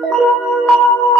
Thank you.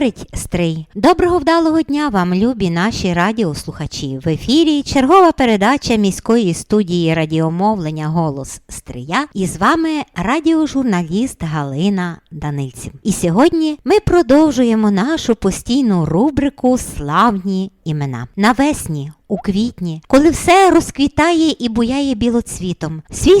Говорить Стрий. Доброго вдалого дня вам, любі наші радіослухачі. В ефірі чергова передача міської студії радіомовлення Голос Стрия. І з вами радіожурналіст Галина Данильців. І сьогодні ми продовжуємо нашу постійну рубрику Славні імена. Навесні у квітні, коли все розквітає і буяє білоцвітом, свій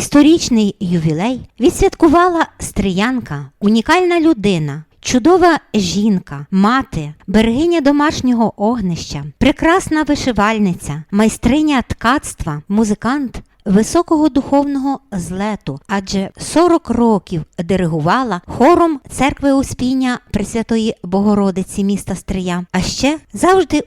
сторічний ювілей відсвяткувала Стріянка, унікальна людина. Чудова жінка, мати, берегиня домашнього огнища, прекрасна вишивальниця, майстриня ткацтва, музикант високого духовного злету, адже 40 років диригувала хором церкви Успіння Пресвятої Богородиці міста Стрия, а ще завжди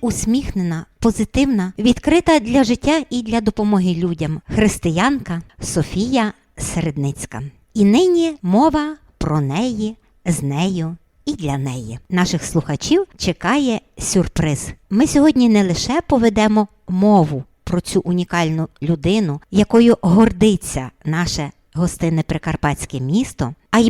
усміхнена, позитивна, відкрита для життя і для допомоги людям. Християнка Софія Середницька. І нині мова про неї, з нею і для неї. Наших слухачів чекає сюрприз. Ми сьогодні не лише поведемо мову про цю унікальну людину, якою гордиться наше гостинне прикарпатське місто, а й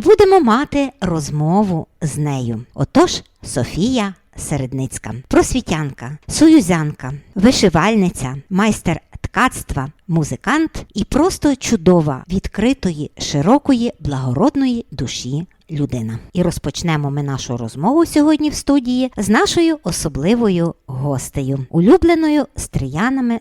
будемо мати розмову з нею. Отож, Софія Середницька, просвітянка, союзянка, вишивальниця, майстер ткацтва, музикант і просто чудова, відкритої, широкої, благородної душі людина. І розпочнемо ми нашу розмову сьогодні в студії з нашою особливою гостею, улюбленою стріянами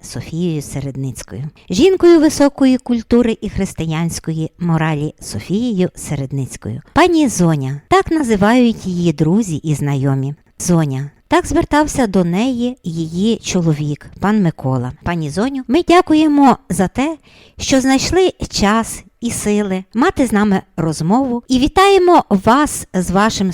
Софією Середницькою, жінкою високої культури і християнської моралі Софією Середницькою. Пані Зоня, так називають її друзі і знайомі. Зоня. Так звертався до неї її чоловік, пан Микола. Пані Зоню, ми дякуємо за те, що знайшли час і сили мати з нами розмову і вітаємо вас з вашим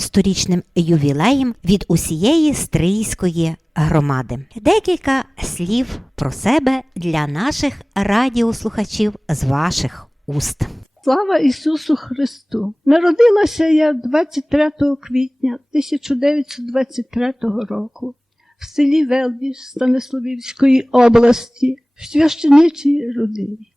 сторічним ювілеєм від усієї стрийської громади. Декілька слів про себе для наших радіослухачів з ваших уст. Слава Ісусу Христу! Народилася я 23 квітня 1923 року в селі Велдіж Станиславівської області в священичій родині.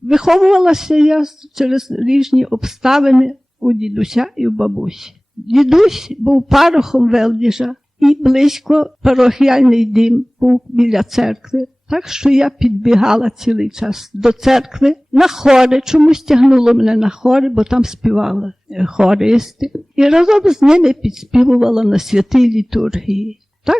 Виховувалася я через різні обставини у дідуся і в бабусі. Дідусь був парохом Велдіжа і близько парохіальний дім був біля церкви. Так що я підбігала цілий час до церкви на хори, чомусь тягнуло мене на хори, бо там співали е, хористи. І разом з ними підспівувала на святій літургії. Так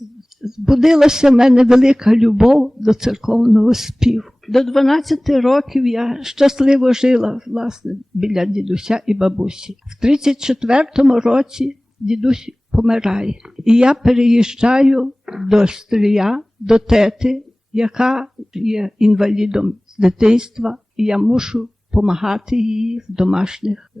збудилася в мене велика любов до церковного співу. До 12 років я щасливо жила власне, біля дідуся і бабусі. В 34-му році дідусь помирає. І я переїжджаю до Стрія, до тети, яка є інвалідом з дитинства, і я мушу допомагати їй в домашніх е,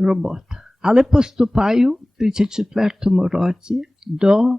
роботах. Але поступаю в 34-му році до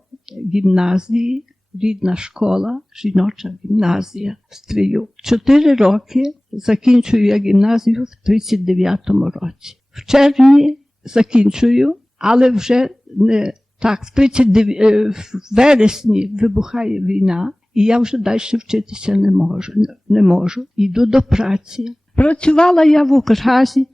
гімназії, рідна школа, жіноча гімназія в Стрію. Чотири роки закінчую я гімназію в 39-му році. В червні закінчую, але вже не так, в 39, е, в вересні вибухає війна, і я вже далі вчитися не можу. Не можу. Йду до праці. Працювала я в Укргазі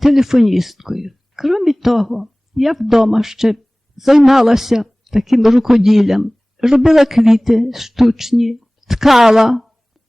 телефоністкою. Крім того, я вдома ще займалася таким рукоділлям, робила квіти штучні, ткала,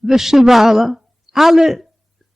вишивала, але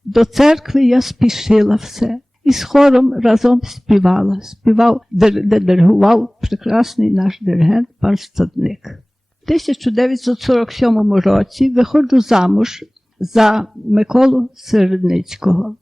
до церкви я спішила все і з хором разом співала. Співав, де диригував прекрасний наш диригент пан Стадник. У 1947 році виходжу замуж за Миколу Середницького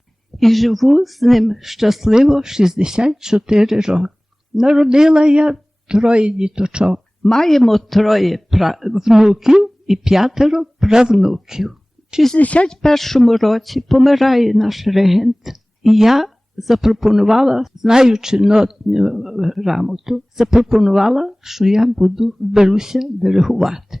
і живу з ним щасливо 64 роки. Народила я троє діточок. Маємо троє внуків і п'ятеро правнуків. У 61 році помирає наш регент. І я запропонувала, знаючи нотню грамоту, запропонувала, що я буду беруся диригувати.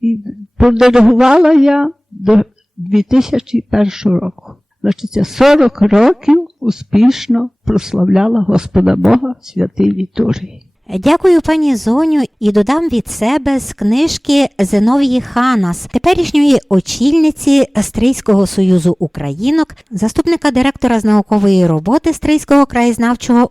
І Продиригувала я до 2001 року. Значить, я 40 років успішно прославляла Господа Бога в святій літургії. Дякую пані Зоню і додам від себе з книжки Зиновії Ханас, теперішньої очільниці Стрийського союзу українок, заступника директора з наукової роботи Стрийського краєзнавчого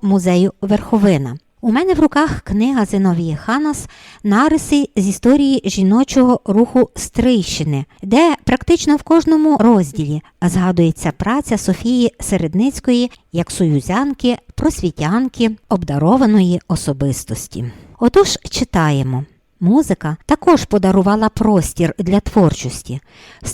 музею Верховина. У мене в руках книга Зиновії Ханас Нариси з історії жіночого руху Стрийщини, де практично в кожному розділі згадується праця Софії Середницької як союзянки, просвітянки, обдарованої особистості. Отож, читаємо. Музика також подарувала простір для творчості. З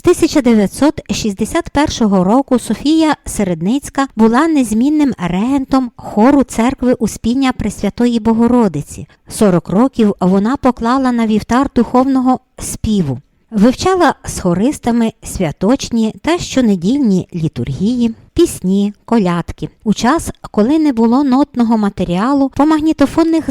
1961 року Софія Середницька була незмінним регентом хору церкви Успіння Пресвятої Богородиці. 40 років вона поклала на вівтар духовного співу. Вивчала з хористами святочні та щонедільні літургії, пісні, колядки. У час, коли не було нотного матеріалу, по магнітофонних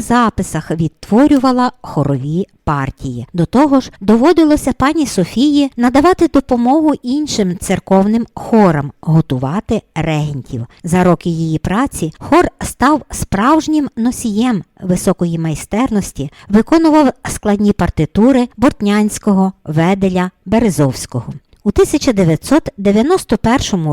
записах відтворювала хорові партії. До того ж, доводилося пані Софії надавати допомогу іншим церковним хорам, готувати регентів. За роки її праці хор став справжнім носієм високої майстерності, виконував складні партитури Бортнянського, Веделя, Березовського. У 1991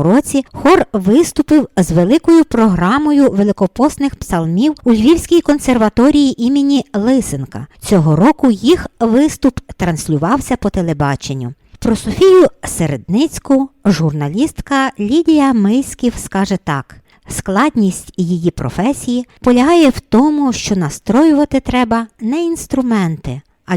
році хор виступив з великою програмою великопосних псалмів у Львівській консерваторії імені Лисенка. Цього року їх виступ транслювався по телебаченню. Про Софію Середницьку журналістка Лідія Миськів скаже так. Складність її професії полягає в тому, що настроювати треба не інструменти, а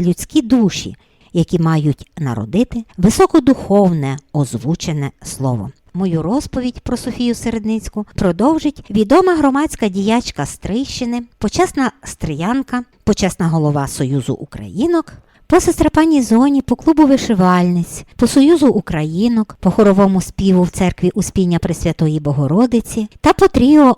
людські душі, які мають народити високодуховне озвучене слово. Мою розповідь про Софію Середницьку продовжить відома громадська діячка Стрийщини, почесна стріянка, почесна голова Союзу Українок, посестра пані Зоні по клубу вишивальниць, по Союзу Українок, по хоровому співу в церкві Успіння Пресвятої Богородиці та по тріо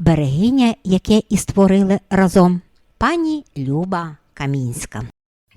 Берегиня, яке і створили разом пані Люба Камінська.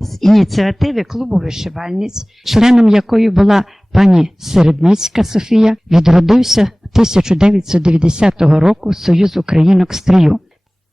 З ініціативи клубу вишивальниць, членом якої була пані Середницька Софія, відродився 1990 року Союз Українок стрію.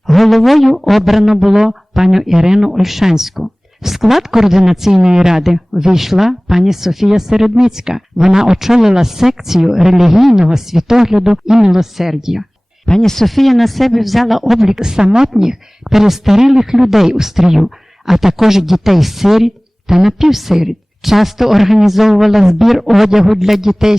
Головою обрано було паню Ірину Ольшанську. В склад координаційної ради увійшла пані Софія Середницька. Вона очолила секцію релігійного світогляду і милосердя. Пані Софія на себе взяла облік самотніх, перестарілих людей у стрію, а також дітей сиріт та напівсиріт. Часто організовувала збір одягу для дітей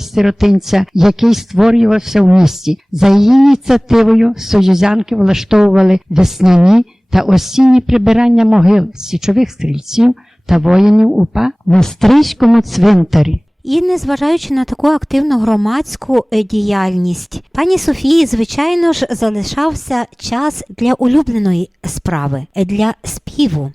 сиротинця, який створювався в місті. За її ініціативою союзянки влаштовували весняні та осінні прибирання могил січових стрільців та воїнів УПА на Стрийському цвинтарі. І незважаючи на таку активну громадську е, діяльність, пані Софії, звичайно ж, залишався час для улюбленої справи, е, для співу.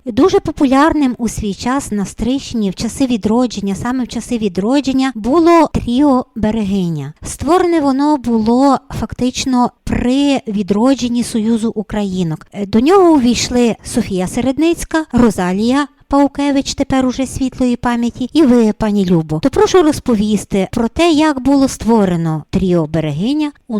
Дуже популярним у свій час на Стрищині в часи відродження, саме в часи відродження, було тріо Берегиня. Створене воно було фактично при відродженні Союзу Українок. Е, До нього увійшли Софія Середницька, Розалія. Паукевич тепер уже світлої пам'яті, і ви, пані Любо, то прошу розповісти про те, як було створено тріо Берегиня у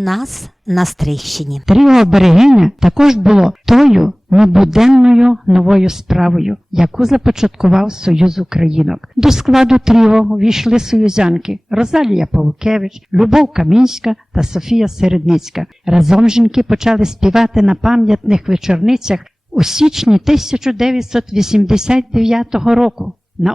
нас на Стрищині. Тріо Берегиня також було тою небуденною новою справою, яку започаткував Союз Українок. До складу тріо війшли союзянки Розалія Павукевич, Любов Камінська та Софія Середницька. Разом жінки почали співати на пам'ятних вечорницях у січні 1989 року на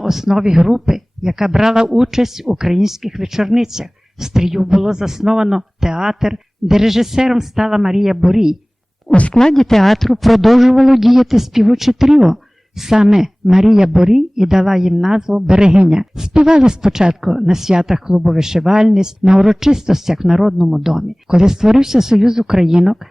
основі групи, яка брала участь в українських вечорницях. Стрію було засновано театр, де режисером стала Марія Борій. У складі театру продовжувало діяти співуче тріо. Саме Марія Борій і дала їм назву Берегиня. Співали спочатку на святах клубу вишивальниць, на урочистостях в Народному домі. Коли створився Союз Українок,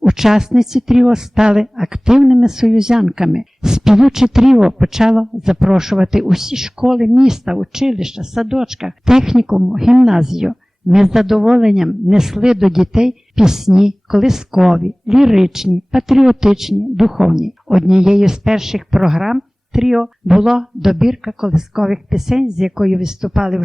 учасниці тріо стали активними союзянками. Співуче тріо почало запрошувати усі школи міста, училища, садочка, технікуму, гімназію. Ми з задоволенням несли до дітей пісні, колискові, ліричні, патріотичні, духовні. Однією з перших програм тріо було добірка колискових пісень, з якою виступали в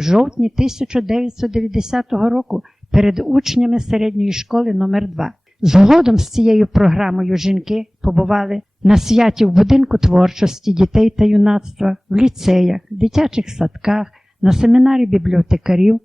жовтні 1990 року перед учнями середньої школи номер 2 Згодом з цією програмою жінки побували на святі в будинку творчості дітей та юнацтва, в ліцеях, дитячих садках, на семінарі бібліотекарів.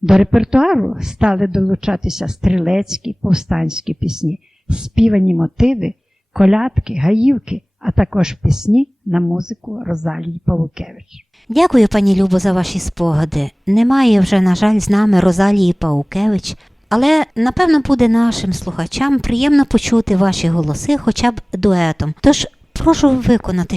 До репертуару стали долучатися стрілецькі, повстанські пісні, співані мотиви, колядки, гаївки, а також пісні на музику Розалії Павукевич. Дякую, пані Любо, за ваші спогади. Немає вже, на жаль, з нами Розалії Паукевич, але напевно буде нашим слухачам приємно почути ваші голоси хоча б дуетом. Тож прошу виконати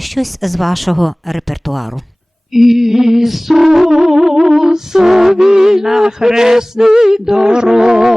щось з вашого репертуару. Ісусові на хресній дорозі,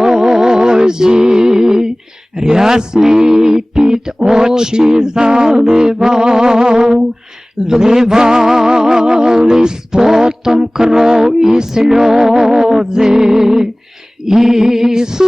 рясний під очі заливав, зливались потом кров і сльози. Ісус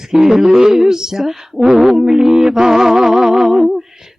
схилився, умлівав,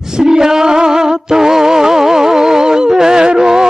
свята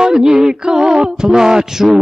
Вероніка плачучи,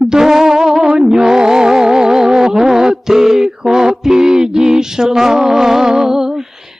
до нього тихо підійшла,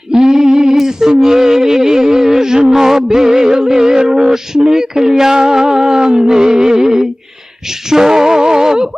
і сніжно білий рушник ляний, щоб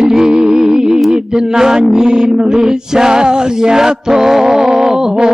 слід на нім лиця святого,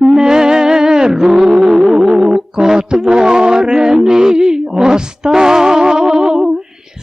не рукотворений остав.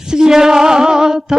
Свята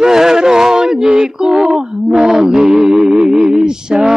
Вероніко, молися,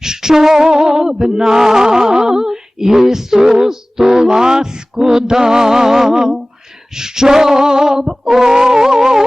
щоб нам Ісус ту ласку дав, щоб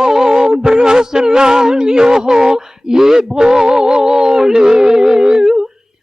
образ ран Його і болів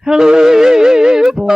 глибоко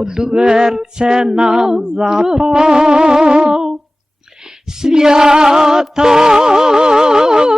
в дверце нам запав. Свята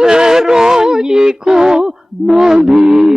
Вероніко, молися,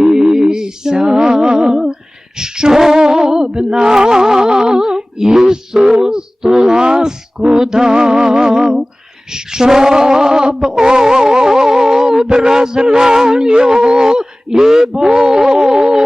щоб нам Ісус ту ласку дав, щоб образ ран Його і болів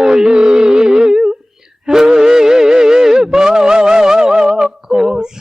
глибоко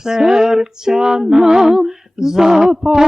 серця нам запав.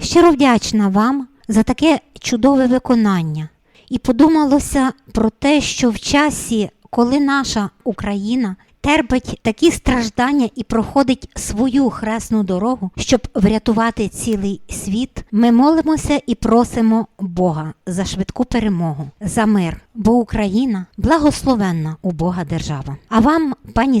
Щиро вдячна вам за таке чудове виконання. І подумалося про те, що в часі, коли наша Україна терпить такі страждання і проходить свою хресну дорогу, щоб врятувати цілий світ, ми молимося і просимо Бога за швидку перемогу, за мир, бо Україна благословенна у Бога держава. А вам, пані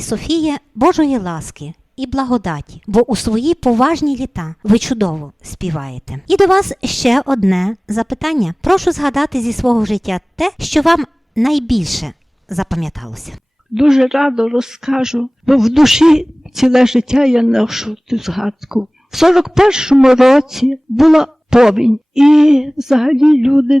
Софія, Божої ласки. І благодаті, бо у свої поважні літа ви чудово співаєте. І до вас ще одне запитання. Прошу згадати зі свого життя те, що вам найбільше запам'яталося. Дуже радо розкажу, бо в душі ціле життя я ношу ту згадку. В 41-му році була повінь, і взагалі люди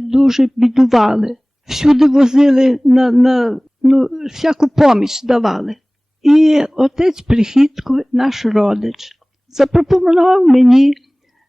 дуже бідували. Всюди возили на, на ну, всяку поміч давали. І отець Прихідко, наш родич, запропонував мені,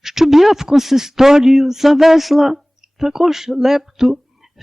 щоб я в консисторію завезла також лепту,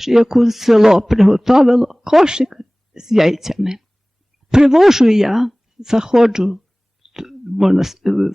яку село приготовило, кошик з яйцями. Привожу я, заходжу в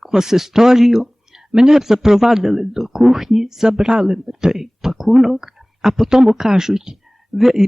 консисторію, мене запровадили до кухні, забрали той пакунок, а потім кажуть,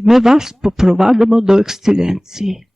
ми вас попровадимо до ексцеленції.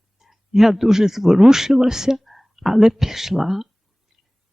Я дуже зворушилася, але пішла.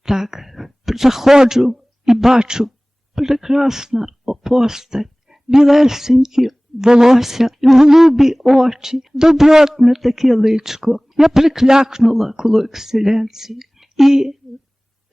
Так, заходжу і бачу прекрасна постать, білесенькі волосся, голубі очі, добротне таке личко. Я приклякнула коло екселенції і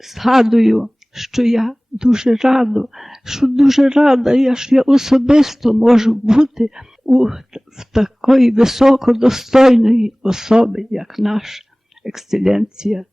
згадую, що я дуже рада, що дуже рада, я що я особисто можу бути у в такої високодостойної особи, як наш ексцеленція,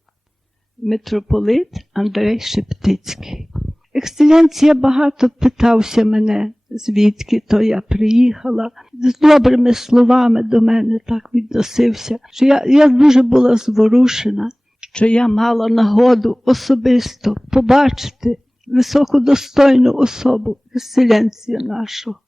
митрополит Андрей Шептицький. Ексцеленція багато питався мене, звідки то я приїхала. З добрими словами до мене так відносився, що я, я дуже була зворушена, що я мала нагоду особисто побачити високодостойну особу ексцеленція нашого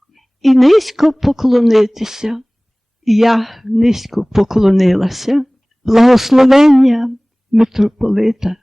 і низько поклонитися. Я низько поклонилася. Благословення митрополита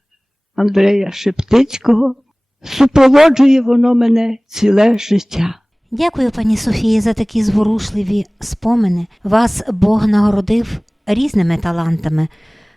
Андрея Шептицького супроводжує воно мене ціле життя. Дякую, пані Софії, за такі зворушливі спомини. Вас Бог нагородив різними талантами.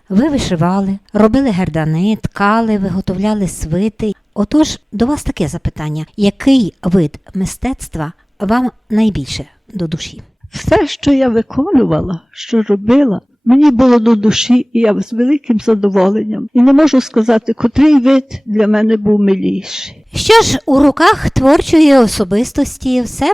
Ви вишивали, робили гердани, ткали, виготовляли свити. Отож, до вас таке запитання: який вид мистецтва вам найбільше до душі? Все, що я виконувала, що робила, мені було до душі, і я з великим задоволенням. І не можу сказати, котрий вид для мене був миліший. Що ж, у руках творчої особистості все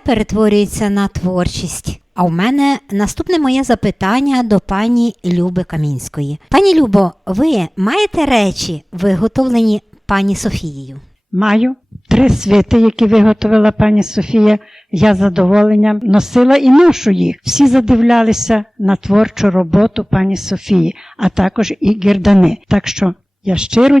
перетворюється на творчість. А у мене наступне моє запитання до пані Люби Камінської. Пані Любо, ви маєте речі, виготовлені пані Софією? Маю три свити, які виготовила пані Софія. Я задоволенням носила і ношу їх. Всі задивлялися на творчу роботу пані Софії, а також і гірдани. Так що я щиро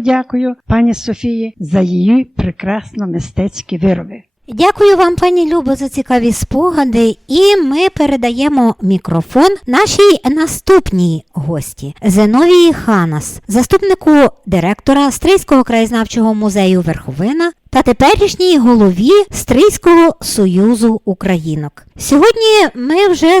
дякую пані Софії за її прекрасно мистецькі вироби. Дякую вам, пані Любо, за цікаві спогади, і ми передаємо мікрофон нашій наступній гості Зеновії Ханас, заступнику директора Стрийського краєзнавчого музею Верховина та теперішній голові Стрийського союзу українок. Сьогодні ми вже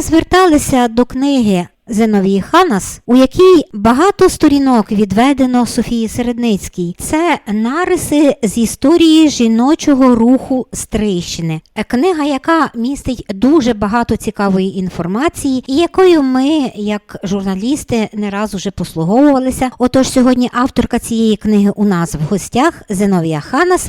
зверталися до книги. Зиновії Ханас, у якій багато сторінок відведено Софії Середницькій. Це нариси з історії жіночого руху Стрийщини. Книга, яка містить дуже багато цікавої інформації, і якою ми, як журналісти, не раз уже послуговувалися. Отож, сьогодні авторка цієї книги у нас в гостях Зиновія Ханас.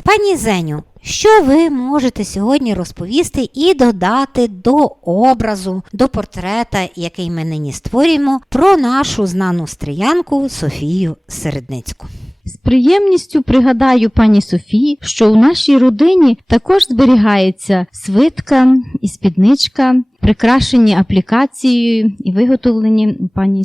Пані Зеню, що ви можете сьогодні розповісти і додати до образу, до портрета, який ми нині створюємо, про нашу знану стріянку Софію Середницьку? З приємністю пригадаю пані Софії, що у нашій родині також зберігається свитка і спідничка, прикрашені аплікацією і виготовлені пані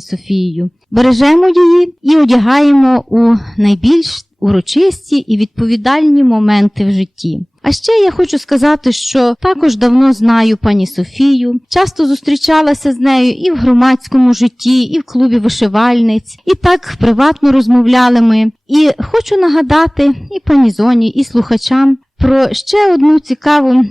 Софією. Бережемо її і одягаємо у найбільш урочисті і відповідальні моменти в житті. А ще я хочу сказати, що також давно знаю пані Софію, часто зустрічалася з нею і в громадському житті, і в клубі вишивальниць, і так приватно розмовляли ми. І хочу нагадати і пані Зоні, і слухачам про ще одну цікаву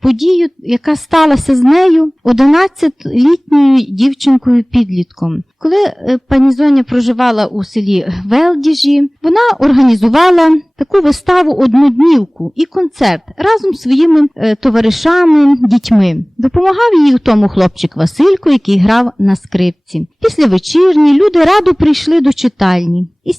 подію, яка сталася з нею 11-літньою дівчинкою-підлітком. Коли е, пані Зоня проживала у селі Велдіжі, вона організувала таку виставу одноднівку і концерт разом з своїми е, товаришами, дітьми. Допомагав їй у тому хлопчик Василько, який грав на скрипці. Після вечірні люди радо прийшли до читальні і з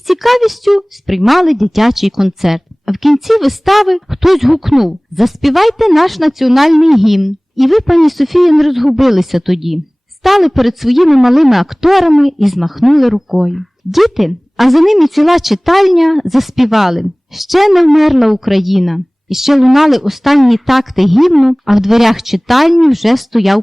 цікавістю сприймали дитячий концерт. В кінці вистави хтось гукнув Заспівайте наш національний гімн. І ви, пані Софія, не розгубилися тоді. Стали перед своїми малими акторами і змахнули рукою. Діти, а за ними ціла читальня, заспівали Ще не вмерла Україна. І ще лунали останні такти гімну, а в дверях читальні вже стояв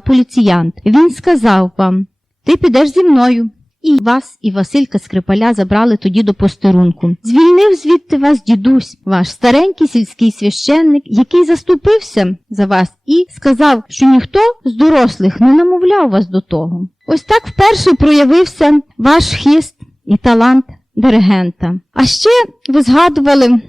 поліціянт. Він сказав вам Ти підеш зі мною. І вас, і Василька Скрипаля забрали тоді до постерунку. Звільнив звідти вас дідусь, ваш старенький сільський священник, який заступився за вас і сказав, що ніхто з дорослих не намовляв вас до того. Ось так вперше проявився ваш хист і талант диригента. А ще ви згадували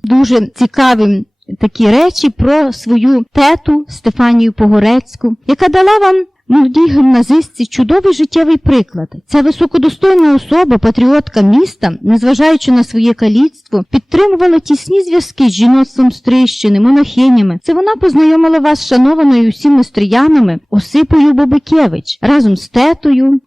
дуже цікаві такі речі про свою тету Стефанію Погорецьку, яка дала вам молодій гімназистці чудовий життєвий приклад. Ця високодостойна особа, патріотка міста, незважаючи на своє каліцтво, підтримувала тісні зв'язки з жіноцтвом Стрийщини, монахинями. Це вона познайомила вас з шанованою усіми стріянами Осипою Бобикевич разом з тетою.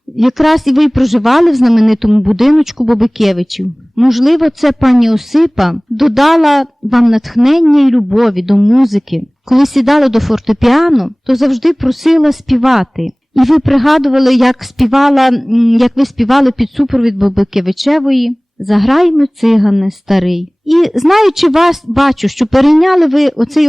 Якраз і ви проживали в знаменитому будиночку Бобикевичів. Можливо, це пані Осипа додала вам натхнення і любові до музики. Коли сідала до фортепіано, то завжди просила співати. І ви пригадували, як співала, як ви співали під супровід Бабикевичевої Заграй ми цигане старий. І знаючи вас, бачу, що перейняли ви оцей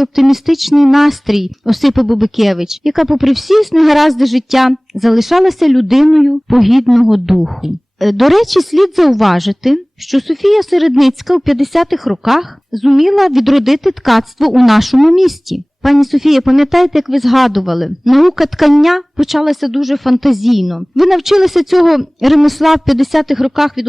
оптимістичний настрій Осипи Бубикевич, яка, попри всі негаразди життя, залишалася людиною погідного духу. Е, До речі, слід зауважити, що Софія Середницька у 50-х роках зуміла відродити ткацтво у нашому місті. Пані Софія, пам'ятаєте, як ви згадували, наука ткання почалася дуже фантазійно. Ви навчилися цього ремесла в 50-х роках від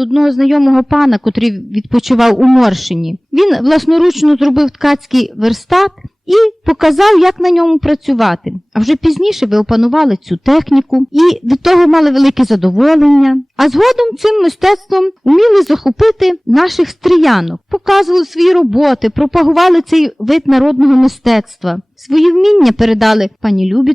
одного знайомого пана, котрий відпочивав у Моршині. Він власноручно зробив ткацький верстат і показав, як на ньому працювати. А вже пізніше ви опанували цю техніку і від того мали велике задоволення. А згодом цим мистецтвом уміли захопити наших стріянок, показували свої роботи, пропагували цей вид народного мистецтва. Свої вміння передали пані Любі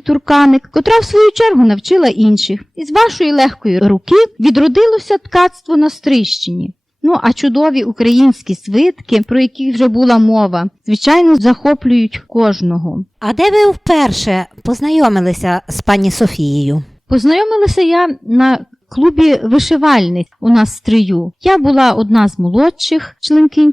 Турканик, котра в свою чергу навчила інших. І з вашої легкої руки відродилося ткацтво на Стрищині. Ну, а чудові українські свитки, про які вже була мова, звичайно, захоплюють кожного. А де ви вперше познайомилися з пані Софією? Познайомилася я на клубі вишивальниць у нас в стрию. Я була одна з молодших членкинь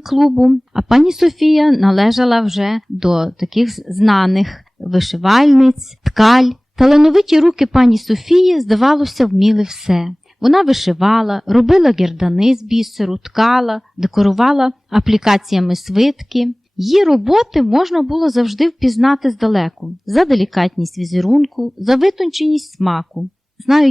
клубу, а пані Софія належала вже до таких знаних вишивальниць, ткаль. Талановиті руки пані Софії, здавалося, вміли все. Вона вишивала, робила гердани з бісеру, ткала, декорувала аплікаціями свитки. Її роботи можна було завжди впізнати здалеку за делікатність візерунку, за витонченість смаку. Знаю,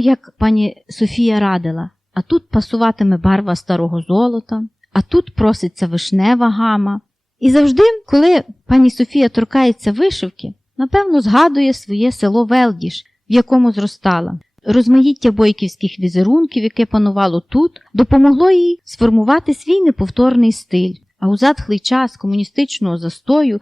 як пані Софія радила, а тут пасуватиме барва старого золота, а тут проситься вишнева гама. І завжди, коли пані Софія торкається вишивки, напевно, згадує своє село Велдіш, в якому зростала. Розмаїття бойківських візерунків, яке панувало тут, допомогло їй сформувати свій неповторний стиль. А у затхлий час комуністичного застою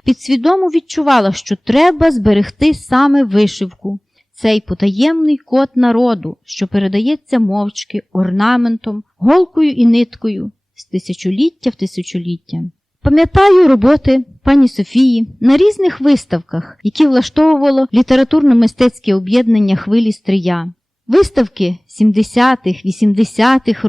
підсвідомо відчувала, що треба зберегти саме вишивку, цей потаємний код народу, що передається мовчки, орнаментом, голкою і ниткою з тисячоліття в тисячоліття. Пам'ятаю роботи пані Софії на різних виставках, які влаштовувало літературно-мистецьке об'єднання хвилі стрия. Виставки 70-х, 80-х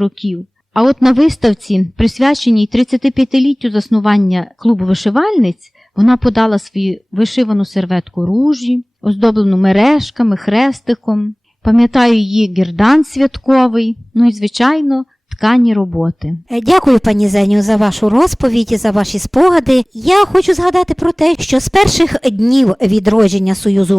років. А от на виставці, присвяченій 35-літтю заснування клубу вишивальниць, вона подала свою вишивану серветку ружі, оздоблену мережками, хрестиком. Пам'ятаю її гірдан святковий, ну і, звичайно, ткані роботи. Е, Дякую, пані Зеню, за вашу розповідь і за ваші спогади. Я хочу згадати про те, що з перших днів відродження Союзу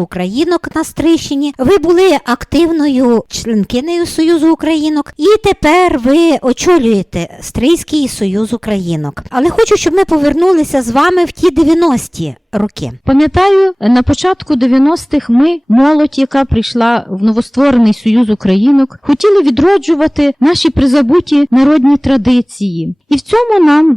Українок на Стрищині ви були активною членкинею Союзу Українок, і тепер ви очолюєте Стрийський Союз Українок. Але хочу, щоб ми повернулися з вами в ті 90-ті роки. Пам'ятаю, на початку 90-х ми, молодь, яка прийшла в новостворений Союз Українок, хотіли відроджувати наші призабуті народні традиції. І в цьому нам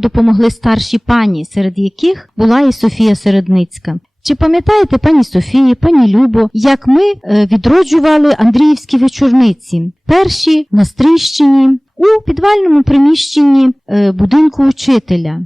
допомогли старші пані, серед яких була і Софія Середницька. Чи пам'ятаєте, пані Софії, пані Любо, як ми е, відроджували Андріївські вечорниці, перші на Стрищині, у підвальному приміщенні е, будинку учителя?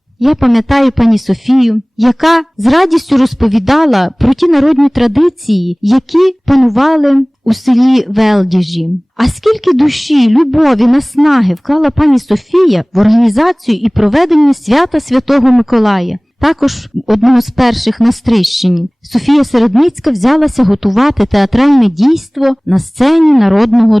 Я пам'ятаю пані Софію, яка з радістю розповідала про ті народні традиції, які панували у селі Велдіжі. А скільки душі, любові, наснаги вклала пані Софія в організацію і проведення свята Святого Миколая. Також одного з перших на Стрищині Софія Середницька взялася готувати театральне дійство на сцені Народного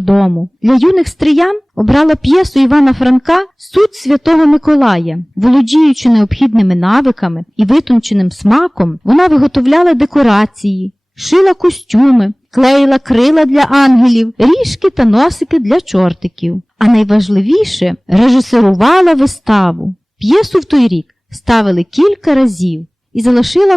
дому. Для юних стриян обрала п'єсу Івана Франка Суть Святого Миколая. Володіючи необхідними навиками і витонченим смаком, вона виготовляла декорації, шила костюми, клеїла крила для ангелів, ріжки та носики для чортиків. А найважливіше режисерувала виставу. П'єсу в той рік ставили кілька разів, і залишила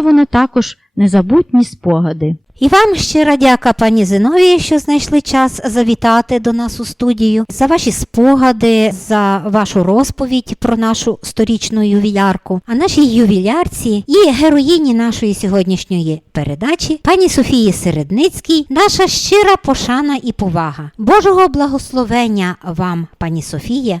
вона також незабутні спогади. І вам щира дяка, пані Зиновії, що знайшли час завітати до нас у студію, за ваші спогади, за вашу розповідь про нашу сторічну ювілярку. А нашій ювілярці і героїні нашої сьогоднішньої передачі, пані Софії Середницькій, наша щира пошана і повага. Божого благословення вам, пані Софія,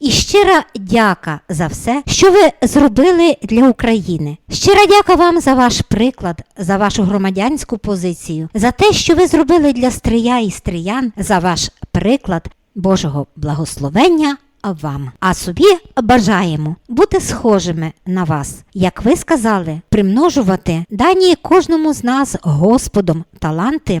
і щира дяка за все, що ви зробили для України. Щира дяка вам за ваш приклад, за вашу громадянську позицію, за те, що ви зробили для стрия і стриян, за ваш приклад Божого благословення вам. А собі бажаємо бути схожими на вас, як ви сказали, примножувати дані кожному з нас Господом таланти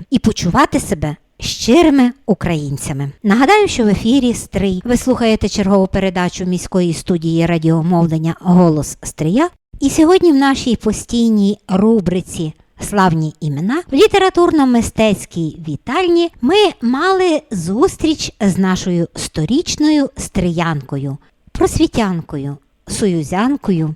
і почувати себе. Щирими українцями. Нагадаю, що в ефірі Стрий ви слухаєте чергову передачу міської студії радіомовлення Голос Стрия. І сьогодні в нашій постійній рубриці Славні імена в літературно-мистецькій вітальні ми мали зустріч з нашою сторічною стріянкою, просвітянкою, союзянкою,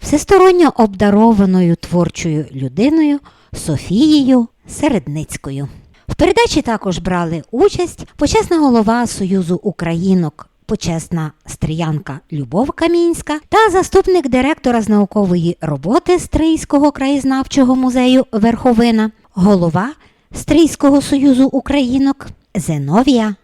всесторонньо обдарованою творчою людиною Софією Середницькою. В передачі також брали участь почесна голова Союзу Українок, почесна стріянка Любов Камінська та заступник директора з наукової роботи Стрийського краєзнавчого музею Верховина, голова Стрийського союзу українок Зеновія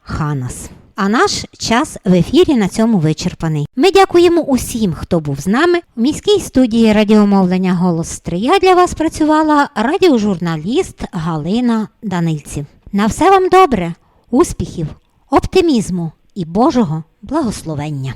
Ханас. А наш час в ефірі на цьому вичерпаний. Ми дякуємо усім, хто був з нами. В міській студії радіомовлення Голос Стрия для вас працювала радіожурналіст Галина Данильців. На все вам добре, успіхів, оптимізму і Божого благословення.